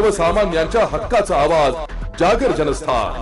सर्वसामान्यांच्या हक्काचा आवाज जागर जनस्थान.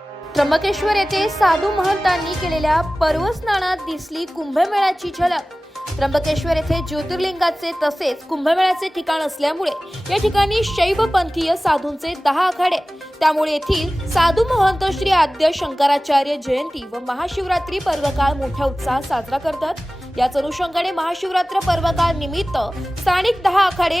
त्र्यंबकेश्वर येथे साधू महंतांनी केलेल्या पर्वस्नानात दिसली कुंभमेळ्याची झलक. त्र्यंबकेश्वर येथे ज्योतिर्लिंगाचे तसेच कुंभमेळ्याचे ठिकाण असल्यामुळे या ठिकाणी शैवपंथीय साधूंचे दहा आखाडे. त्यामुळे येथील साधू महंत श्री आद्य शंकराचार्य जयंती व महाशिवरात्री पर्वकाळ मोठ्या उत्साहात साजरा करतात. याच अनुषंगाने महाशिवरात्र पर्वकाळ निमित्त स्थानिक दहा आखाडे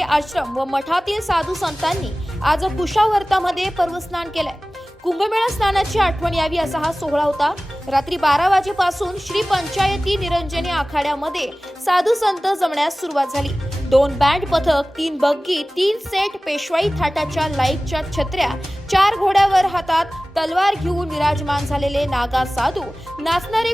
आश्रम व मठातील साधू संतांनी आज कुशावर्तामध्ये पर्वस्नान केलंय. कुंभमेळा स्नानाची आठवण यावी असा हा सोहळा होता. रात्री बारा वाजेपासून श्री पंचायती निरंजनी आखाड्यामध्ये साधू संत जमण्यास सुरुवात झाली. दोन बँड पथक तीन बग्गी तीन सेट पेशवाई थाटाच्या लाईटच्या छत्र्या चार घोड्यावर हातात तलवार घेऊन विराजमान झालेले नागा साधू नाचणारे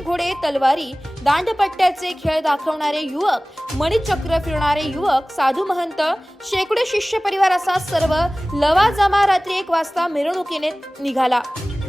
घोडे तलवारी दांडपट्ट्याचे खेळ दाखवणारे युवक मणिचक्र फिरणारे युवक साधू महंत शेकडो शिष्य परिवार असा सर्व लवाजमा रात्री एक वाजता मिरवणुकीने निघाला.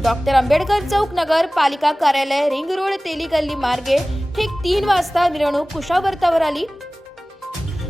डॉक्टर आंबेडकर चौक नगर पालिका कार्यालय रिंग रोड तेली गल्ली मार्गे ठीक तीन वाजता मिरवणूक कुशावर्तावर आली.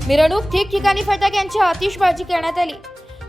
मिरवणूक ठिकठिकाणी फटाक्यांची आतिषबाजी करण्यात आली.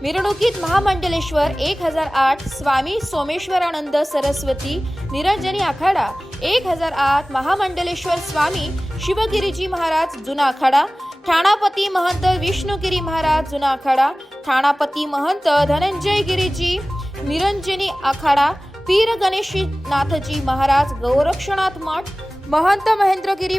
मिरवणुकीत महामंडलेश्वर एक हजार आठ स्वामी सोमेश्वरानंद सरस्वती निरंजनी आखाडा एक हजार आठ महामंडलेश्वर स्वामी शिवगिरीजी महाराज जुना आखाडा ठाणापती महंत विष्णुगिरी महाराज जुना आखाडा ठाणापती महंत धनंजय गिरीजी निरंजनी आखाडा पीर गणेशनाथजी महाराज गौरक्षनाथ मठ महंत महेंद्रगिरी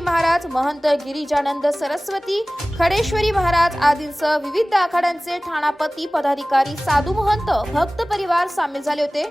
महाराज महंत गिरीजानंद सरस्वती खडेश्वरी महाराज आदींसह विविध आखाड्यांचे ठाणापती पदाधिकारी साधू महंत भक्त परिवार सामील झाले होते.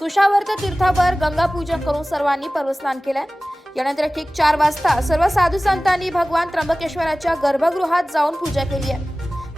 कुशावर्त तीर्थावर गंगापूजन करून सर्वांनी पर्वस्नान केलंय. यानंतर ठीक चार वाजता सर्व साधू संतांनी भगवान त्र्यंबकेश्वराच्या गर्भगृहात जाऊन पूजा केली आहे.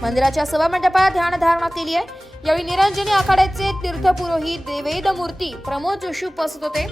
मंदिराच्या सभामंडपात ध्यान धारणा केली आहे. यावेळी निरंजनी आखाड्याचे तीर्थपुरोहित देवेद मूर्ती प्रमोद जोशी उपस्थित होते.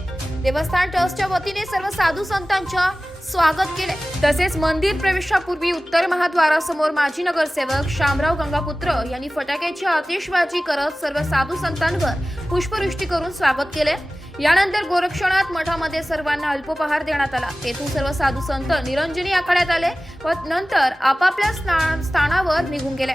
देवस्थान ट्रस्टच्या वतीने सर्व साधू संतांच्या स्वागत केले. तसेच मंदिर प्रवेशापूर्वी उत्तर महाद्वारासमोर माजी नगरसेवक शामराव गंगापुत्र यांनी फटाक्याची आतिषबाजी करत सर्व साधू संतांवर पुष्पवृष्टी करून स्वागत केले. यानंतर गोरक्षनाथ मठामध्ये सर्वांना अल्पोपहार देण्यात आला. तेथून सर्व साधू संत निरंजनी आखाड्यात आले व नंतर आपापल्या स्ना- स्थानावर निघून गेले.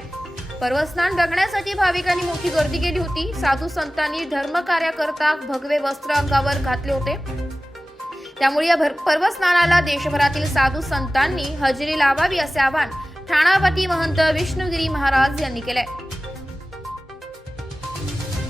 पर्वस्नान बघण्यासाठी भाविकांनी मोठी गर्दी केली होती. साधू संतांनी धर्मकार्याकरता भगवे वस्त्र अंगावर घातले होते. त्यामुळे या भर- पर्वस्नानाला देशभरातील साधू संतांनी हजेरी लावावी असे आवाहन ठाणापती महंत विष्णुगिरी महाराज यांनी केले.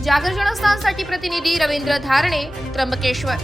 जागर जनस्थानसाठी प्रतिनिधी रवींद्र धारणे त्र्यंबकेश्वर.